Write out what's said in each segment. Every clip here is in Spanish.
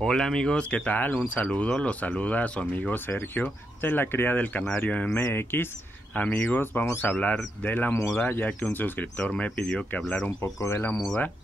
Hola amigos, ¿qué tal? Un saludo, los saluda a su amigo Sergio de la Cría del Canario MX. Amigos, vamos a hablar de la muda, ya que un suscriptor me pidió que hablara un poco de la muda.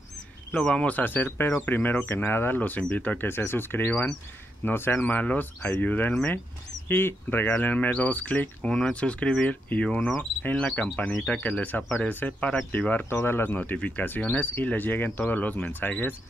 Lo vamos a hacer, pero primero que nada los invito a que se suscriban, no sean malos, ayúdenme y regálenme dos clics, uno en suscribir y uno en la campanita que les aparece para activar todas las notificaciones y les lleguen todos los mensajes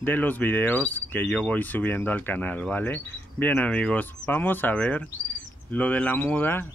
de los videos que yo voy subiendo al canal, ¿vale? Bien amigos, vamos a ver lo de la muda.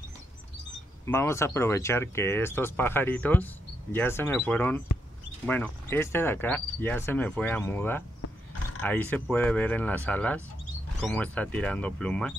Vamos a aprovechar que estos pajaritos ya se me fueron, bueno, este de acá ya se me fue a muda. Ahí se puede ver en las alas cómo está tirando pluma.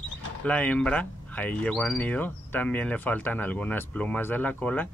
La hembra, ahí llegó al nido, también le faltan algunas plumas de la cola,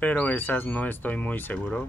pero esas no estoy muy seguro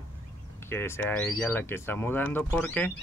que sea ella la que está mudando porque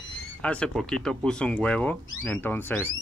hace poquito puso un huevo, entonces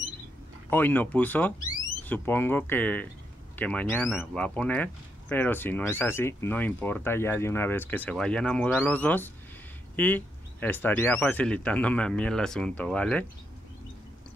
hoy no puso, supongo que, que mañana va a poner, pero si no es así, no importa ya de una vez que se vayan a mudar los dos y estaría facilitándome a mí el asunto, ¿vale?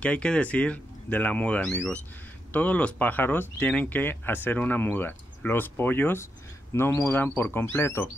¿Qué hay que decir de la muda, amigos? Todos los pájaros tienen que hacer una muda. Los pollos no mudan por completo,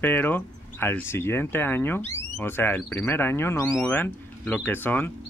pero al siguiente año, o sea, el primer año no mudan lo que son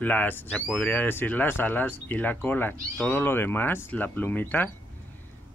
las, se podría decir las alas y la cola. Todo lo demás, la plumita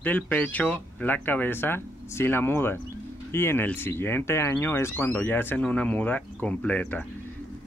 del pecho, la cabeza, sí la mudan. Y en el siguiente año es cuando ya hacen una muda completa.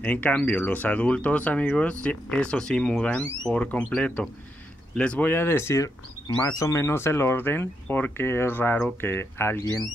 En cambio, los adultos, amigos, eso sí mudan por completo. Les voy a decir más o menos el orden porque es raro que alguien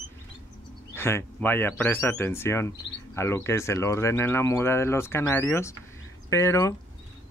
vaya, presta atención a lo que es el orden en la muda de los canarios, pero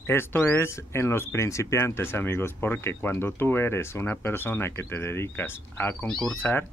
esto es en los principiantes, amigos, porque cuando tú eres una persona que te dedicas a concursar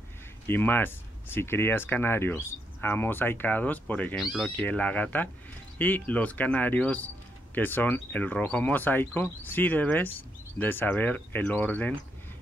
y más si crías canarios amosaicados, por ejemplo aquí el ágata, y los canarios que son el rojo mosaico, si debes de saber el orden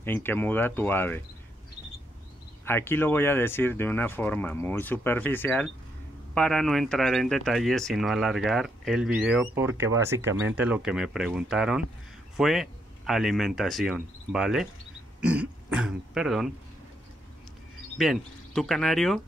en que muda tu ave. Aquí lo voy a decir de una forma muy superficial para no entrar en detalles sino alargar el video porque básicamente lo que me preguntaron fue alimentación, ¿vale? Perdón. Bien, tu canario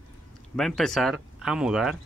va a empezar a mudar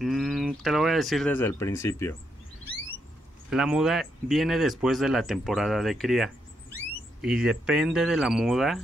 Mm, te lo voy a decir desde el principio. La muda viene después de la temporada de cría. Y depende de la muda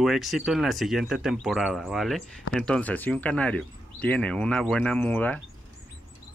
tu éxito en la siguiente temporada, ¿vale? Entonces, si un canario tiene una buena muda,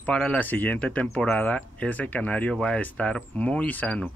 para la siguiente temporada ese canario va a estar muy sano.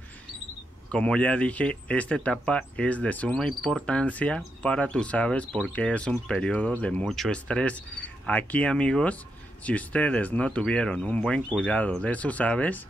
Como ya dije, esta etapa es de suma importancia para tus aves porque es un periodo de mucho estrés. Aquí amigos, si ustedes no tuvieron un buen cuidado de sus aves,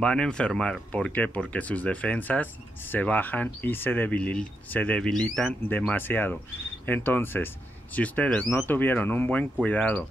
van a enfermar. ¿Por qué? Porque sus defensas se bajan y se, debilitan demasiado. Entonces, si ustedes no tuvieron un buen cuidado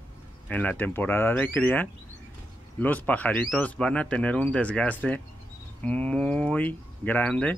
en la temporada de cría, los pajaritos van a tener un desgaste muy grande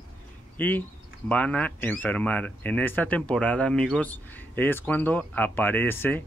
y van a enfermar. En esta temporada, amigos, es cuando aparece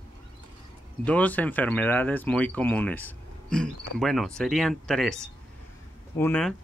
Dos enfermedades muy comunes. bueno, serían tres. Una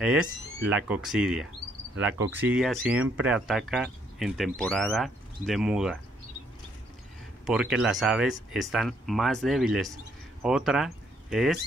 es la coccidia. La coccidia siempre ataca en temporada de muda porque las aves están más débiles. Otra es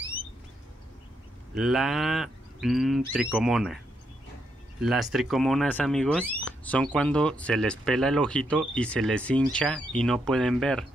la mm, tricomona. Las tricomonas, amigos, son cuando se les pela el ojito y se les hincha y no pueden ver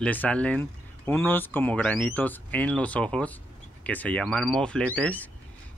le salen unos como granitos en los ojos que se llaman mofletes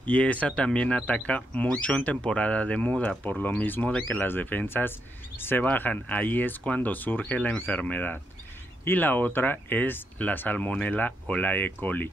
y esa también ataca mucho en temporada de muda por lo mismo de que las defensas se bajan ahí es cuando surge la enfermedad y la otra es la salmonela o la E. coli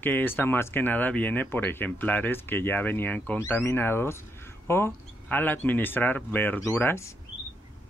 que esta más que nada viene por ejemplares que ya venían contaminados o al administrar verduras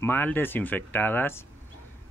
mal desinfectadas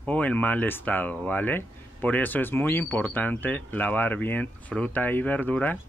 o en mal estado, ¿vale? Por eso es muy importante lavar bien fruta y verdura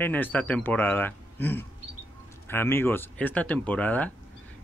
en esta temporada. Amigos, esta temporada,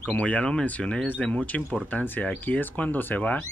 como ya lo mencioné, es de mucha importancia. Aquí es cuando se va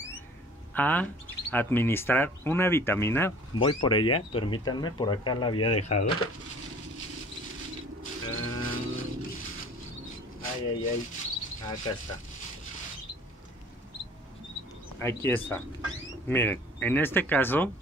a administrar una vitamina. Voy por ella, permítanme, por acá la había dejado. Ah, ay, ay, ay. Acá está. Aquí está. Miren, en este caso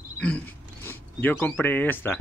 yo compré esta.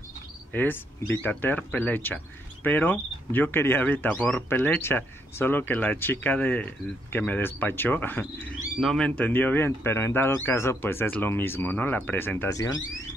Es Vitater Pelecha. Pero yo quería Vitafor Pelecha. Solo que la chica de, que me despachó no me entendió bien. Pero en dado caso pues es lo mismo, ¿no? La presentación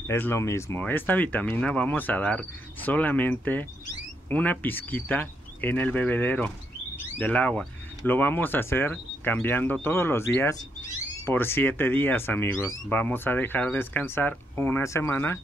es lo mismo. Esta vitamina vamos a dar solamente una pizquita en el bebedero del agua. Lo vamos a hacer cambiando todos los días por 7 días amigos. Vamos a dejar descansar una semana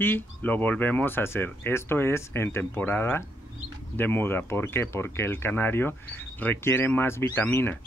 y lo volvemos a hacer. Esto es en temporada de muda. ¿Por qué? Porque el canario requiere más vitamina.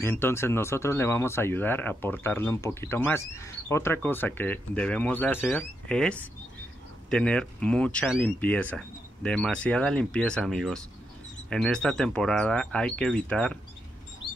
Entonces nosotros le vamos a ayudar a aportarle un poquito más. Otra cosa que debemos de hacer es tener mucha limpieza. Demasiada limpieza amigos. En esta temporada hay que evitar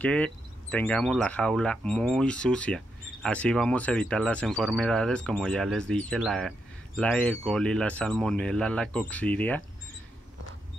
que tengamos la jaula muy sucia. Así vamos a evitar las enfermedades como ya les dije, la, la E. coli, la salmonella, la coccidia.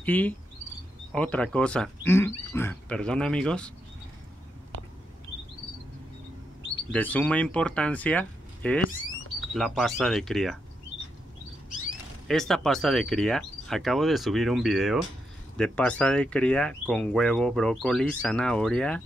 Y otra cosa, perdón amigos, de suma importancia es la pasta de cría. Esta pasta de cría, acabo de subir un video de pasta de cría con huevo, brócoli, zanahoria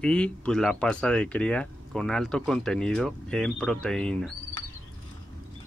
y pues la pasta de cría con alto contenido en proteína.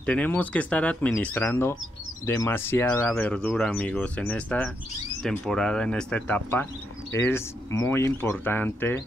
Tenemos que estar administrando demasiada verdura amigos en esta temporada, en esta etapa. Es muy importante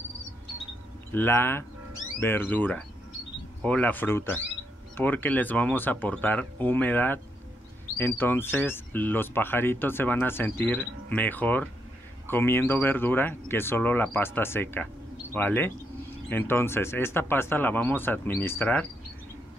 la verdura o la fruta porque les vamos a aportar humedad entonces los pajaritos se van a sentir mejor comiendo verdura que solo la pasta seca. ¿vale? Entonces, esta pasta la vamos a administrar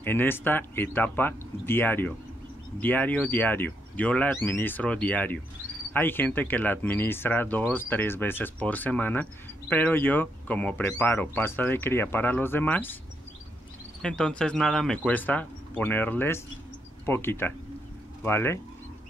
en esta etapa diario, diario, diario. Yo la administro diario. Hay gente que la administra dos, tres veces por semana, pero yo, como preparo pasta de cría para los demás, entonces nada me cuesta ponerles poquita, ¿vale?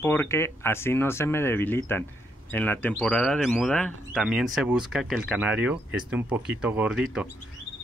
Porque así no se me debilitan. En la temporada de muda también se busca que el canario esté un poquito gordito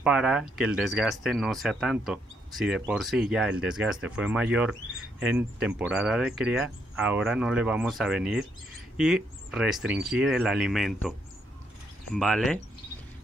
para que el desgaste no sea tanto. Si de por sí ya el desgaste fue mayor en temporada de cría, ahora no le vamos a venir y restringir el alimento. ¿Vale?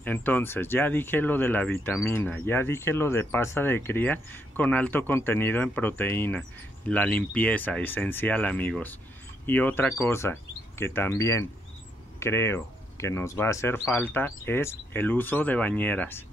Entonces, ya dije lo de la vitamina, ya dije lo de pasta de cría con alto contenido en proteína, la limpieza esencial amigos. Y otra cosa, que también creo que nos va a hacer falta es el uso de bañeras,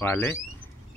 ¿vale?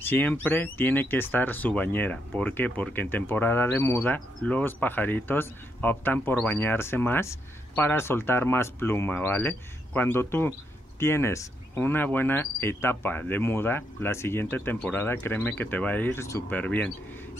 Siempre tiene que estar su bañera. ¿Por qué? Porque en temporada de muda los pajaritos optan por bañarse más para soltar más pluma, ¿vale? Cuando tú tienes una buena etapa de muda, la siguiente temporada créeme que te va a ir súper bien.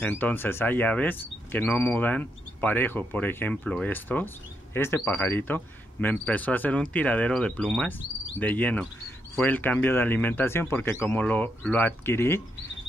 Entonces hay aves que no mudan parejo, por ejemplo estos, este pajarito me empezó a hacer un tiradero de plumas de lleno. Fue el cambio de alimentación porque como lo, lo adquirí,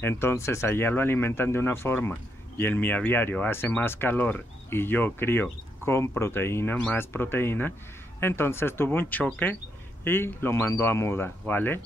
entonces allá lo alimentan de una forma y el mi aviario hace más calor y yo crío con proteína, más proteína, entonces tuvo un choque y lo mandó a muda, ¿vale?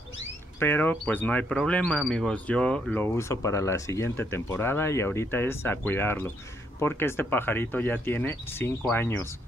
Pero pues no hay problema amigos, yo lo uso para la siguiente temporada y ahorita es a cuidarlo, porque este pajarito ya tiene 5 años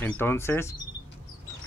entonces,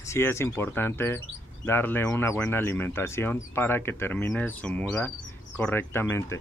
sí es importante darle una buena alimentación para que termine su muda correctamente.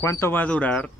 ¿Cuánto va a durar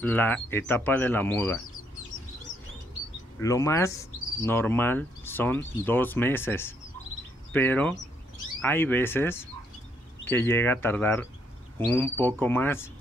la etapa de la muda? Lo más normal son dos meses, pero hay veces que llega a tardar un poco más.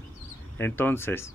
Entonces,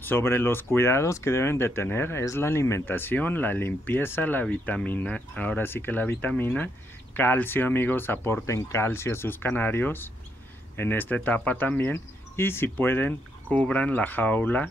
sobre los cuidados que deben de tener es la alimentación, la limpieza, la vitamina, ahora sí que la vitamina, calcio amigos, aporten calcio a sus canarios en esta etapa también y si pueden cubran la jaula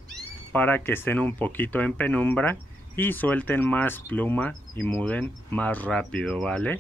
para que estén un poquito en penumbra y suelten más pluma y muden más rápido, ¿vale?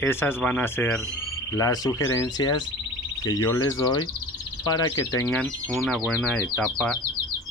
Esas van a ser las sugerencias que yo les doy para que tengan una buena etapa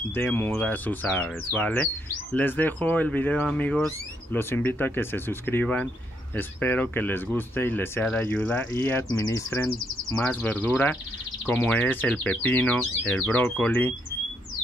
de muda sus aves, ¿vale? Les dejo el video amigos, los invito a que se suscriban, espero que les guste y les sea de ayuda y administren más verdura como es el pepino, el brócoli,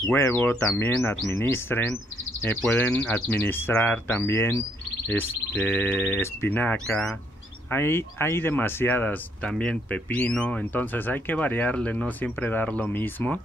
huevo también administren, eh, pueden administrar también este espinaca, hay, hay demasiadas también pepino, entonces hay que variarle, no siempre dar lo mismo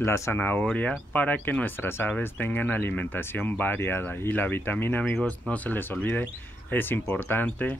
la zanahoria para que nuestras aves tengan alimentación variada. Y la vitamina amigos no se les olvide es importante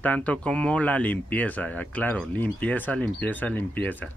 tanto como la limpieza claro limpieza limpieza limpieza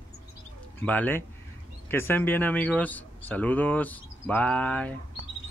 vale que estén bien amigos. Saludos. Bye